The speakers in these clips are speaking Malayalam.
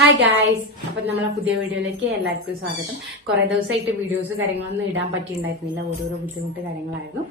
ഹായ് ഗായ്സ് അപ്പൊ നമ്മളെ പുതിയ വീഡിയോയിലേക്ക് എല്ലാവർക്കും സ്വാഗതം. കുറേ ദിവസമായിട്ട് വീഡിയോസ് കാര്യങ്ങളൊന്നും ഇടാൻ പറ്റിയിട്ടുണ്ടായിരുന്നില്ല. ഓരോരോ ബുദ്ധിമുട്ട് കാര്യങ്ങളായിരുന്നു.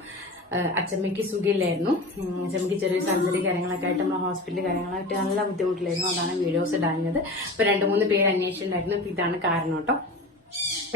അച്ചമ്മയ്ക്ക് സുഖമില്ലായിരുന്നു. അച്ചമ്മയ്ക്ക് ചെറിയ സർജറി കാര്യങ്ങളൊക്കെ ആയിട്ട് നമ്മൾ ഹോസ്പിറ്റൽ കാര്യങ്ങളായിട്ട് നല്ല ബുദ്ധിമുട്ടിലായിരുന്നു. അതാണ് വീഡിയോസ് ഇടാഞ്ഞത്. ഇപ്പൊ രണ്ട് മൂന്ന് പേര് അന്വേഷിച്ചിട്ടുണ്ടായിരുന്നു. ഇപ്പൊ ഇതാണ് കാരണം കേട്ടോ.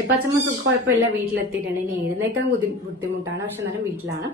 ഇപ്പൊ സുഖം കുഴപ്പമില്ല വീട്ടിലെത്തിയിട്ടുണ്ട്. ഇനി എഴുന്നേക്കാൻ ബുദ്ധി- ബുദ്ധിമുട്ടാണ്. പക്ഷെ എന്നാലും വീട്ടിലാണ്.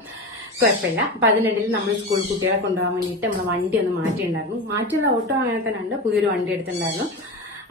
കുഴപ്പമില്ല. അപ്പൊ അതിനിടയിൽ നമ്മൾ സ്കൂൾ കുട്ടികളെ കൊണ്ടുപോകാൻ വേണ്ടിയിട്ട് നമ്മൾ വണ്ടി ഒന്ന് മാറ്റിയിട്ടുണ്ടായിരുന്നു. മാറ്റിയുള്ള ഓട്ടോ അങ്ങനെ തന്നെ ഉണ്ട്. പുതിയൊരു വണ്ടി എടുത്തിട്ടുണ്ടായിരുന്നു.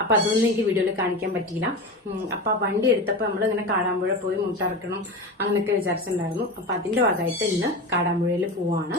അപ്പൊ അതൊന്നും എനിക്ക് വീഡിയോയിൽ കാണിക്കാൻ പറ്റിയില്ല. അപ്പൊ വണ്ടി എടുത്തപ്പോൾ നമ്മൾ ഇങ്ങനെ കാടാമ്പുഴ പോയി മുട്ടറക്കണം അങ്ങനെയൊക്കെ വിചാരിച്ചിട്ടുണ്ടായിരുന്നു. അപ്പൊ അതിന്റെ ഭാഗമായിട്ട് ഇന്ന് കാടാമ്പുഴയിൽ പോവാണ്.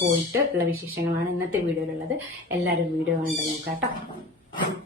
പോയിട്ട് ഉള്ള വിശേഷങ്ങളാണ് ഇന്നത്തെ വീഡിയോയിലുള്ളത്. എല്ലാവരും വീഡിയോ കണ്ടു നോക്കാം കേട്ടോ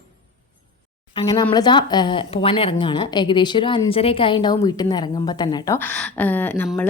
അങ്ങനെ നമ്മളിതാ പോകാൻ ഇറങ്ങുകയാണ് ഏകദേശം ഒരു അഞ്ചരയൊക്കെ ആയി ഉണ്ടാവും വീട്ടിൽ നിന്ന് ഇറങ്ങുമ്പോൾ തന്നെ കേട്ടോ നമ്മൾ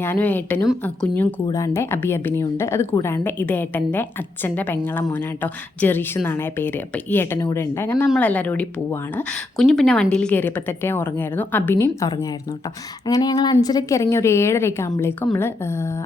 ഞാനും ഏട്ടനും കുഞ്ഞും കൂടാണ്ട് അബി അഭിനയുണ്ട്. അത് കൂടാണ്ട് ഇത് ഏട്ടന്റെ അച്ഛന്റെ പെങ്ങളെ മോനാണ് കേട്ടോ ജെറീഷ് എന്നാണ് പേര്. അപ്പോൾ ഈ ഏട്ടനും കൂടെ ഉണ്ട്. അങ്ങനെ നമ്മളെല്ലാവരും കൂടി പോവാണ്. കുഞ്ഞു പിന്നെ വണ്ടിയിൽ കയറിയപ്പോൾ തന്നെ ഉറങ്ങായിരുന്നു. അഭിനയും ഉറങ്ങായിരുന്നു കേട്ടോ അങ്ങനെ ഞങ്ങൾ അഞ്ചരയ്ക്ക് ഇറങ്ങി ഒരു ഏഴരയൊക്കെ ആകുമ്പോഴേക്കും നമ്മൾ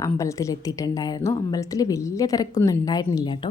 അമ്പലത്തിൽ എത്തിയിട്ടുണ്ടായിരുന്നു അമ്പലത്തിൽ വലിയ തിരക്കൊന്നും ഉണ്ടായിരുന്നില്ല കേട്ടോ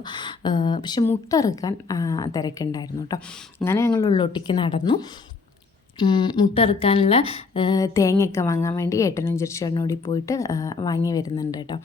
പക്ഷെ മുട്ടറുക്കാൻ തിരക്കുണ്ടായിരുന്നു കേട്ടോ അങ്ങനെ ഞങ്ങൾ ഉള്ളോട്ടേക്ക് നടന്നു. മുട്ടറുക്കാനുള്ള തേങ്ങയൊക്കെ വാങ്ങാൻ വേണ്ടി ഏട്ടനും ചെറിച്ചേട്ടനോടി പോയിട്ട് വാങ്ങി വരുന്നുണ്ട് കേട്ടോ.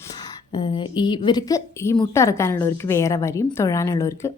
ഈ ഇവർക്ക് ഈ മുട്ട ഇറക്കാനുള്ളവർക്ക് വേറെ വരിയും തൊഴാനുള്ളവർക്ക്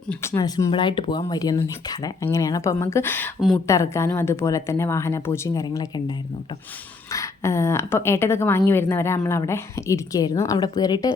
സിമ്പിളായിട്ട് പോകാൻ വരിയൊന്നും നിൽക്കാതെ അങ്ങനെയാണ്. അപ്പോൾ നമുക്ക് മുട്ട ഇറക്കാനും അതുപോലെ തന്നെ വാഹന പൂജയും കാര്യങ്ങളൊക്കെ ഉണ്ടായിരുന്നു കേട്ടോ. അപ്പോൾ ഏട്ടതൊക്കെ വാങ്ങി വരുന്നവരെ നമ്മളവിടെ ഇരിക്കുകയായിരുന്നു. അവിടെ കയറിയിട്ട്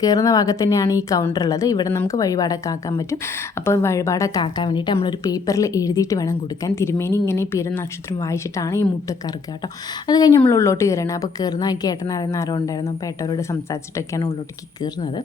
കയറുന്ന ഭാഗത്ത് തന്നെയാണ് ഈ കൗണ്ടർ ഉള്ളത്. ഇവിടെ നമുക്ക് വഴിപാടൊക്കെ ആക്കാൻ പറ്റും. അപ്പോൾ വഴിപാടൊക്കെ ആക്കാൻ വേണ്ടിയിട്ട് നമ്മളൊരു പേപ്പറിൽ എഴുതിയിട്ട് വേണം കൊടുക്കാൻ. തിരുമേനി ഇങ്ങനെ പേരും നക്ഷത്രം വായിച്ചിട്ടാണ് ഈ മുട്ടൊക്കെ ഇറക്കുക കേട്ടോ. അത് കഴിഞ്ഞ് നമ്മൾ ഉള്ളോട്ട് കയറണം അപ്പോൾ കയറുന്ന ഏട്ടൻ അറിയുന്ന ആരോ ഉണ്ടായിരുന്നു. അപ്പോൾ ഏട്ടവരോട് സംസാരിച്ചിട്ടൊക്കെയാണ് ഉള്ളോട്ടേക്ക് കയറുന്നത്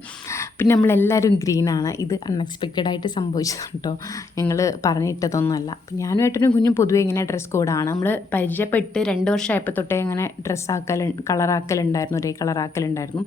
പിന്നെ നമ്മളെല്ലാവരും ഗ്രീനാണ്. ഇത് അൺഎക്സ്പെക്റ്റഡ് ആയിട്ട് സംഭവിച്ചത് കേട്ടോ ഞങ്ങൾ പറഞ്ഞിട്ടതൊന്നുമല്ല. അപ്പം ഞാനും ഏട്ടനും കുഞ്ഞും പൊതുവെ ഇങ്ങനെ ഡ്രസ് കോഡാണ് നമ്മൾ പരിചയപ്പെട്ട് രണ്ട് വർഷമായപ്പോൾ തൊട്ടേ ഇങ്ങനെ ഡ്രസ്സ് ആക്കൽ കളറാക്കലുണ്ടായിരുന്നു ഒരേ കളറാക്കലുണ്ടായിരുന്നു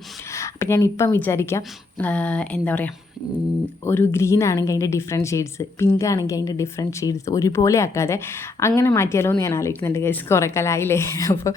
അപ്പം ഞാൻ ഇപ്പം വിചാരിക്കാം എന്താ പറയുക ഒരു ഗ്രീൻ ആണെങ്കിൽ അതിന്റെ ഡിഫറെന്റ് ഷെയ്ഡ്സ് പിങ്ക് ആണെങ്കിൽ അതിന്റെ ഡിഫറെന്റ് ഷെയ്ഡ്സ് ഒരുപോലെ ആക്കാതെ അങ്ങനെ മാറ്റിയാലോ എന്ന് ഞാൻ ആലോചിക്കുന്നുണ്ട് ഗൈസ് കുറേ കാലമായില്ലേ അപ്പോൾ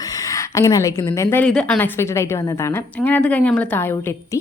അങ്ങനെ ആലോചിക്കുന്നുണ്ട്. എന്തായാലും ഇത് അൺഎക്സ്പെക്റ്റഡ് ആയിട്ട് വന്നതാണ്. അങ്ങനെ അത് കഴിഞ്ഞ് നമ്മൾ താഴോട്ട് എത്തി.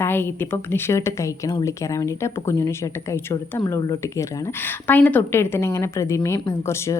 താഴെ എത്തിയപ്പോൾ പിന്നെ ഷർട്ട് കഴിക്കണം ഉള്ളിൽ കയറാൻ വേണ്ടിയിട്ട്. അപ്പോൾ കുഞ്ഞിന് ഷർട്ട് കഴിച്ചു കൊടുത്ത് നമ്മൾ ഉള്ളിലോട്ട് കയറുകയാണ്. അപ്പോൾ അതിന്റെ തൊട്ടടുത്ത് തന്നെ ഇങ്ങനെ പ്രതിമയും കുറച്ച്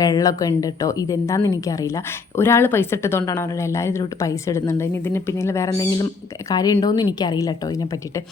വെള്ളമൊക്കെ ഉണ്ട് കേട്ടോ ഇതെന്താണെന്ന് എനിക്കറിയില്ല. ഒരാൾ പൈസ ഇട്ടതുകൊണ്ടാണ് അവരുടെ എല്ലാവരും ഇതിലോട്ട് പൈസ ഇടുന്നുണ്ട്. ഇനി ഇതിന് പിന്നിൽ വേറെ എന്തെങ്കിലും കാര്യം ഉണ്ടോ എന്ന് എനിക്കറിയില്ല കേട്ടോ ഇതിനെ പറ്റിയിട്ട്.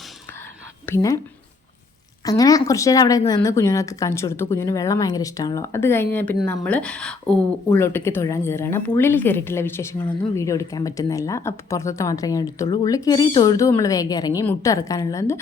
പിന്നെ അങ്ങനെ കുറച്ച് നേരം അവിടെ നിന്ന് കുഞ്ഞുങ്ങൾക്ക് കാണിച്ചു കൊടുത്തു. കുഞ്ഞിന് വെള്ളം ഭയങ്കര ഇഷ്ടമാണല്ലോ അത് കഴിഞ്ഞ് പിന്നെ നമ്മൾ ഉള്ളോട്ടേക്ക് തൊഴാൻ കയറുകയാണ് അപ്പോൾ ഉള്ളിൽ കയറിയിട്ടുള്ള വിശേഷങ്ങളൊന്നും വീഡിയോ എടുക്കാൻ പറ്റുന്നതല്ല. അപ്പോൾ പുറത്തത്തെ മാത്രമേ ഞാൻ എടുത്തുള്ളൂ. ഉള്ളിൽ കയറി തൊഴുതു നമ്മൾ വേഗം ഇറങ്ങി. മുട്ട ഇറക്കാനുള്ളത്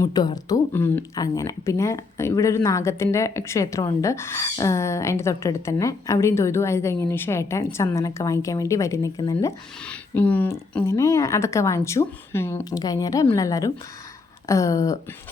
മുട്ട വറുത്തു അങ്ങനെ. പിന്നെ ഇവിടെ ഒരു നാഗത്തിന്റെ ക്ഷേത്രമുണ്ട്. അതിന്റെ തൊട്ടടുത്ത് തന്നെ. അവിടെയും തൊഴുതു. അത് കഴിഞ്ഞതിന് ശേഷം ഏട്ടൻ ചന്ദനമൊക്കെ വാങ്ങിക്കാൻ വേണ്ടി വരി നിൽക്കുന്നുണ്ട്. അങ്ങനെ അതൊക്കെ വാങ്ങിച്ചു. കഴിഞ്ഞേരം നമ്മളെല്ലാവരും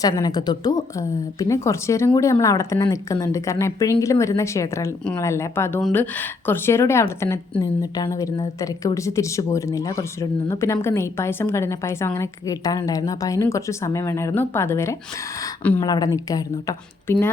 ചന്ദനമൊക്കെ തൊട്ടു. പിന്നെ കുറച്ച് നേരം കൂടി നമ്മൾ അവിടെ തന്നെ നിൽക്കുന്നുണ്ട്. കാരണം എപ്പോഴെങ്കിലും വരുന്ന ക്ഷേത്രങ്ങളല്ലേ? അപ്പോൾ അതുകൊണ്ട് കുറച്ച് നേരം കൂടി അവിടെ തന്നെ നിന്നിട്ടാണ് വരുന്നത്. തിരക്ക് പിടിച്ച് തിരിച്ചു പോരുന്നില്ല. കുറച്ച് നേരം നിന്നു. പിന്നെ നമുക്ക് നെയ്പായസം കടന പായസം അങ്ങനെയൊക്കെ കിട്ടാനുണ്ടായിരുന്നു. അപ്പോൾ അതിനും കുറച്ച് സമയം വേണമായിരുന്നു. അപ്പോൾ അതുവരെ നമ്മളവിടെ നിൽക്കുമായിരുന്നു കേട്ടോ. പിന്നെ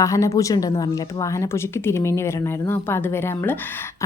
വാഹന പൂജ ഉണ്ടെന്ന് പറഞ്ഞില്ല? അപ്പോൾ വാഹന പൂജയ്ക്ക് തിരുമേനി വരണമായിരുന്നു. അപ്പോൾ അതുവരെ നമ്മൾ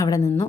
അവിടെ നിന്നു.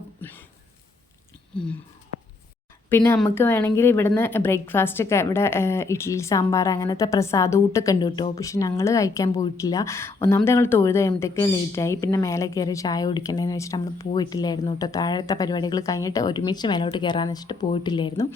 പിന്നെ നമുക്ക് വേണമെങ്കിൽ ഇവിടുന്ന് ബ്രേക്ക്ഫാസ്റ്റ് ഒക്കെ ഇവിടെ ഇഡ്ഡലി സാമ്പാർ അങ്ങനത്തെ പ്രസാദ ഊട്ടൊക്കെ ഉണ്ട് കേട്ടോ. പക്ഷെ ഞങ്ങൾ കഴിക്കാൻ പോയിട്ടില്ല. ഒന്നാമത് ഞങ്ങൾ തൊഴുത് കഴിയുമ്പോഴത്തേക്ക് ലേറ്റായി പിന്നെ മേലെ കയറി ചായ കുടിക്കണമെന്ന് വെച്ചിട്ട് നമ്മൾ പോയിട്ടില്ലായിരുന്നു കേട്ടോ. താഴത്തെ പരിപാടികൾ കഴിഞ്ഞിട്ട് ഒരുമിച്ച് മേലോട്ട് കയറാമെന്ന് വെച്ചിട്ട് പോയിട്ടില്ലായിരുന്നു.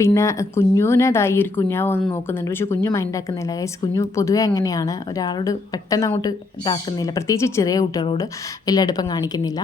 പിന്നെ കുഞ്ഞുവിനെ അതാ ഈ ഒരു കുഞ്ഞാവ് ഒന്ന് നോക്കുന്നുണ്ട്. പക്ഷെ കുഞ്ഞു മൈൻഡ് ആക്കുന്നില്ല. ഗൈസ് കുഞ്ഞു പൊതുവെ അങ്ങനെയാണ്. ഒരാളോട് പെട്ടെന്ന് അങ്ങോട്ട് ഇതാക്കുന്നില്ല. പ്രത്യേകിച്ച് ചെറിയ കുട്ടികളോട് വലിയ അടുപ്പം കാണിക്കുന്നില്ല.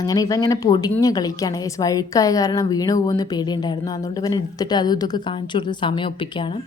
അങ്ങനെ ഇവ ഇങ്ങനെ പൊടിഞ്ഞ് കളിക്കുകയാണ് വഴുക്കായ കാരണം വീണു പോകുമെന്ന് പേടിയുണ്ടായിരുന്നു. അതുകൊണ്ട് ഇവൻ എടുത്തിട്ട് അതും ഇതൊക്കെ കാണിച്ചു കൊടുത്ത് സമയം ഒപ്പിക്കുകയാണ്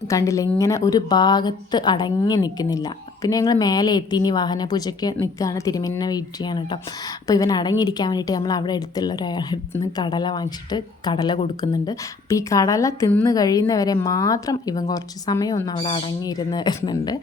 കണ്ടില്ല? ഇങ്ങനെ ഒരു ഭാഗത്ത് അടങ്ങി നിൽക്കുന്നില്ല പിന്നെ ഞങ്ങൾ മേലെ എത്തി. ഇനി വാഹന പൂജയ്ക്ക് നിൽക്കുകയാണ് തിരുമലിനെ വെയിറ്റ് ചെയ്യാൻ കേട്ടോ അപ്പോൾ ഇവൻ അടങ്ങിയിരിക്കാൻ വേണ്ടിയിട്ട് നമ്മൾ അവിടെ അടുത്തുള്ള ഒരാളുടെ നിന്ന് കടല വാങ്ങിച്ചിട്ട് കടല കൊടുക്കുന്നുണ്ട്. അപ്പോൾ ഈ കടല തിന്ന് കഴിയുന്നവരെ മാത്രം ഇവൻ കുറച്ച് സമയം ഒന്ന് അവിടെ അടങ്ങിയിരുന്ന് വരുന്നുണ്ട്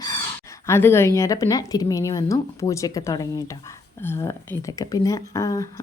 അത് കഴിഞ്ഞേരം പിന്നെ തിരുമേനി വന്നു പൂജയൊക്കെ തുടങ്ങി കേട്ടോ ഇതൊക്കെ പിന്നെ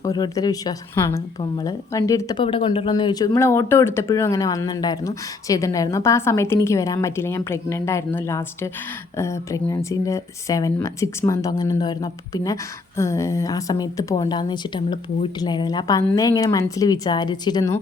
ഓരോരുത്തരുടെ വിശ്വാസമാണ് അപ്പോൾ നമ്മൾ വണ്ടി എടുത്തപ്പോൾ ഇവിടെ കൊണ്ടുവരണമെന്ന് ചോദിച്ചു. നമ്മൾ ഓട്ടോ എടുത്തപ്പോഴും അങ്ങനെ വന്നിട്ടുണ്ടായിരുന്നു ചെയ്തിട്ടുണ്ടായിരുന്നു. അപ്പോൾ ആ സമയത്ത് എനിക്ക് വരാൻ പറ്റിയില്ല. ഞാൻ പ്രഗ്നന്റ് ആയിരുന്നു ലാസ്റ്റ് പ്രഗ്നൻസീന്റെ സെവൻ സിക്സ് മന്ത് അങ്ങനെ എന്തോ ആയിരുന്നു. അപ്പോൾ പിന്നെ ആ സമയത്ത് പോകണ്ടെന്ന് വെച്ചിട്ട് നമ്മൾ പോയിട്ടില്ലായിരുന്നില്ല. അപ്പോൾ അന്നേ ഇങ്ങനെ മനസ്സിൽ വിചാരിച്ചിരുന്നു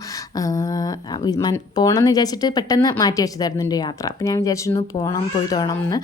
പോകണമെന്ന് വിചാരിച്ചിട്ട് പെട്ടെന്ന് മാറ്റി വെച്ചതായിരുന്നു എന്റെ യാത്ര. അപ്പോൾ ഞാൻ വിചാരിച്ചിരുന്നു പോകണം പോയി തൊഴണം എന്ന്.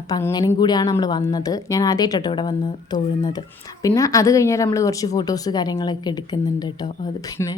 അപ്പം അങ്ങനെയും കൂടിയാണ് നമ്മൾ വന്നത്. ഞാൻ ആദ്യമായിട്ടോ ഇവിടെ വന്ന് തൊഴുന്നത്. പിന്നെ അത് കഴിഞ്ഞാൽ നമ്മൾ കുറച്ച് ഫോട്ടോസ് കാര്യങ്ങളൊക്കെ എടുക്കുന്നുണ്ട് കേട്ടോ അത് പിന്നെ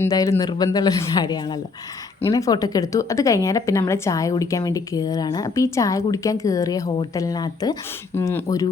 എന്തായാലും നിർബന്ധമുള്ളൊരു കാര്യമാണല്ലോ. ഇങ്ങനെ ഫോട്ടോ ഒക്കെ എടുത്തു. അത് കഴിഞ്ഞാൽ പിന്നെ നമ്മൾ ചായ കുടിക്കാൻ വേണ്ടി കയറുകയാണ് അപ്പോൾ ഈ ചായ കുടിക്കാൻ കയറിയ ഹോട്ടലിനകത്ത് ഒരു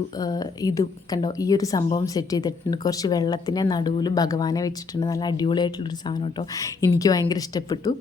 ഇത് കണ്ടോ? ഈ ഒരു സംഭവം സെറ്റ് ചെയ്തിട്ടുണ്ട്. കുറച്ച് വെള്ളത്തിന്റെ നടുവിൽ ഭഗവാനെ വെച്ചിട്ടുണ്ട്. നല്ല അടിപൊളിയായിട്ടുള്ളൊരു സാധനം കേട്ടോ എനിക്ക് ഭയങ്കര ഇഷ്ടപ്പെട്ടു.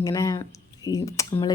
ഇങ്ങനെ നമ്മൾ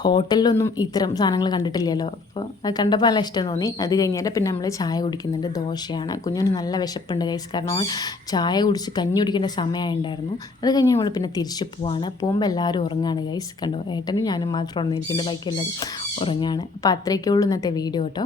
ഹോട്ടലിലൊന്നും ഇത്തരം സാധനങ്ങൾ കണ്ടിട്ടില്ലല്ലോ. അപ്പോൾ അത് കണ്ടപ്പോൾ നല്ല ഇഷ്ടം തോന്നി. അത് കഴിഞ്ഞാൽ പിന്നെ നമ്മൾ ചായ കുടിക്കുന്നുണ്ട്. ദോശയാണ്. കുഞ്ഞിന് നല്ല വിശപ്പുണ്ട് കൈസ് കാരണം അവൻ ചായ കുടിച്ച് കഞ്ഞി കുടിക്കേണ്ട സമയമായിട്ടുണ്ടായിരുന്നു അത് കഴിഞ്ഞ് നമ്മൾ പിന്നെ തിരിച്ച് പോവാണ്. പോകുമ്പോൾ എല്ലാവരും ഉറങ്ങാണ് കൈസ് കണ്ടോ? ഏട്ടനും ഞാനും മാത്രം ഉറങ്ങിയിരിക്കുന്നുണ്ട് ബാക്കി എല്ലാവരും ഉറങ്ങാണ്. അപ്പോൾ അത്രയൊക്കെ ഉള്ളൂ ഇന്നത്തെ വീഡിയോ കേട്ടോ.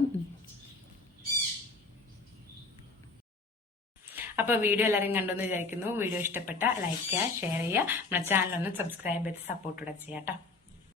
അപ്പോൾ വീഡിയോ എല്ലാവരും കണ്ടെന്ന് വിചാരിക്കുന്നു. വീഡിയോ ഇഷ്ടപ്പെട്ട ലൈക്ക് ചെയ്യുക ഷെയർ ചെയ്യുക. നമ്മുടെ ചാനൽ ഒന്ന് സബ്സ്ക്രൈബ് ചെയ്ത് സപ്പോർട്ട് കൂടെ ചെയ്യാം കേട്ടോ.